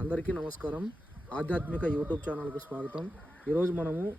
అందరికీ నమస్కారం. ఆధ్యాత్మిక యూట్యూబ్ ఛానల్కి స్వాగతం. ఈరోజు మనము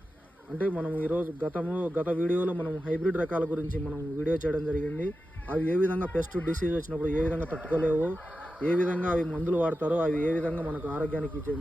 అంటే మనం ఈరోజు గతము గత వీడియోలో మనం హైబ్రిడ్ రకాల గురించి మనం వీడియో చేయడం జరిగింది. అవి ఏ విధంగా పెస్ట్ డిసీజ్ వచ్చినప్పుడు ఏ విధంగా తట్టుకోలేవో ఏ విధంగా అవి మందులు వాడతారో అవి ఏ విధంగా మనకు ఆరోగ్యానికి చే-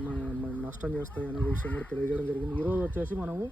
నష్టం చేస్తాయి అనే విషయం కూడా తెలియజేయడం జరిగింది. ఈరోజు వచ్చేసి మనము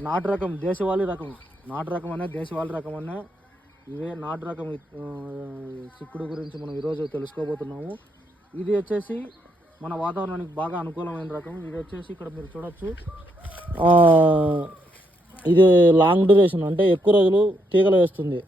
నాటు రకం దేశవాళీ రకం. నాటు రకం అనే దేశవాళీ రకం అనే ఇవే నాటు రకం సిక్కుడు గురించి మనం ఈరోజు తెలుసుకోబోతున్నాము. ఇది వచ్చేసి మన వాతావరణానికి బాగా అనుకూలమైన రకం. ఇది వచ్చేసి ఇక్కడ మీరు చూడొచ్చు. ఇది లాంగ్ డ్యూరేషన్ అంటే ఎక్కువ రోజులు తీగలు వేస్తుంది.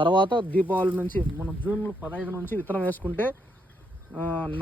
తర్వాత దీపావళి నుంచి మనం జూన్ పదహైదు నుంచి విత్తనం వేసుకుంటే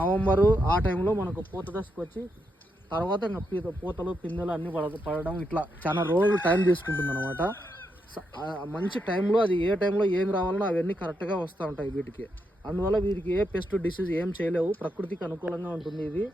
నవంబరు ఆ టైంలో మనకు పూత దశకు వచ్చి తర్వాత ఇంకా పీత పూతలు పిందెలు అన్నీ పడ పడడం ఇట్లా చాలా రోజులు టైం తీసుకుంటుంది అనమాట మంచి టైంలో అది ఏ టైంలో ఏం రావాలనో అవన్నీ కరెక్ట్గా వస్తూ ఉంటాయి వీటికి. అందువల్ల వీటికి ఏ పెస్ట్ డిసీజ్ ఏం చేయలేవు. ప్రకృతికి అనుకూలంగా ఉంటుంది ఇది.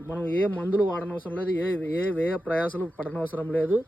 మనం ఏ మందులు వాడనవసరం లేదు. ఏ ఏ వ్యయ ప్రయాసాలు పడనవసరం లేదు.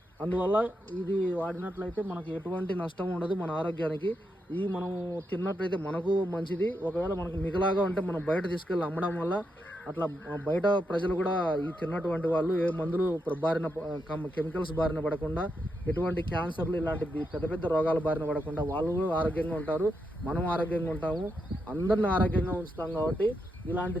అందువల్ల ఇది వాడినట్లయితే మనకు ఎటువంటి నష్టం ఉండదు మన ఆరోగ్యానికి. ఈ మనం తిన్నట్లయితే మనకు మంచిది. ఒకవేళ మనకు మిగలాగా ఉంటే మనం బయట తీసుకెళ్ళి అమ్మడం వల్ల అట్లా బయట ప్రజలు కూడా ఈ తిన్నటువంటి వాళ్ళు ఏ మందులు బారిన కమ్- కెమికల్స్ బారిన పడకుండా ఎటువంటి క్యాన్సర్లు ఇలాంటి పెద్ద పెద్ద రోగాలు బారిన పడకుండా వాళ్ళు కూడా ఆరోగ్యంగా ఉంటారు. మనం ఆరోగ్యంగా ఉంటాము. అందరిని ఆరోగ్యంగా ఉంచుతాం కాబట్టి ఇలాంటి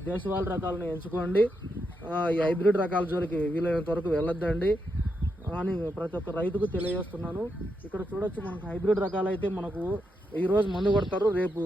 దేశవాళ రకాలను ఎంచుకోండి. ఈ హైబ్రిడ్ రకాల జోలికి వీలైనంత వరకు వెళ్ళొద్దండి. అని ప్రతి ఒక్క రైతుకు తెలియజేస్తున్నాను. ఇక్కడ చూడొచ్చు మనకు హైబ్రిడ్ రకాలు అయితే మనకు ఈ రోజు మందు కొడతారు రేపు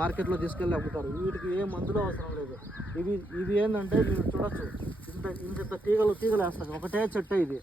మార్కెట్లో తీసుకెళ్ళి అమ్ముతారు. వీటికి ఏ మందులు అవసరం లేదు. ఇవి ఇవి ఏంటంటే మీరు చూడొచ్చు. ఇంత ఇంత తీగలు తీగలు వేస్తారు. ఒకటే చెట్టు ఇది.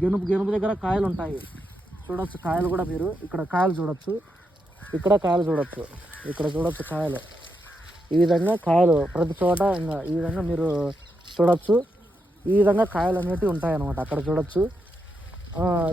గెనుపు గెనుపు దగ్గర కాయలు ఉంటాయి. చూడొచ్చు కాయలు కూడా మీరు. ఇక్కడ కాయలు చూడొచ్చు. ఇక్కడ కాయలు చూడొచ్చు. ఇక్కడ చూడొచ్చు కాయలు. ఈ విధంగా కాయలు ప్రతి చోట ఇంకా ఈ విధంగా మీరు చూడొచ్చు. ఈ విధంగా కాయలు అనేటివి ఉంటాయన్నమాట. అక్కడ చూడొచ్చు.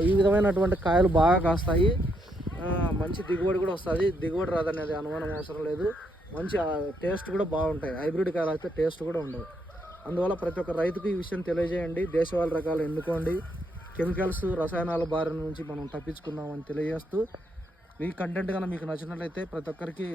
ఈ విధమైనటువంటి కాయలు బాగా కాస్తాయి. మంచి దిగుబడి కూడా వస్తుంది. దిగుబడి రాదనేది అనుమానం అవసరం లేదు. మంచి టేస్ట్ కూడా బాగుంటాయి. హైబ్రిడ్ కాయలు అయితే టేస్ట్ కూడా ఉండవు. అందువల్ల ప్రతి ఒక్క రైతుకు ఈ విషయం తెలియజేయండి. దేశవాళీ రకాలు ఎన్నుకోండి. కెమికల్స్ రసాయనాల బారి నుంచి మనం తప్పించుకుందామని తెలియజేస్తూ ఈ కంటెంట్ కనుక మీకు నచ్చినట్లయితే ప్రతి ఒక్కరికి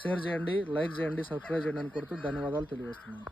షేర్ చేయండి లైక్ చేయండి సబ్స్క్రైబ్ చేయండి అని కోరుతూ ధన్యవాదాలు తెలియజేస్తున్నాను.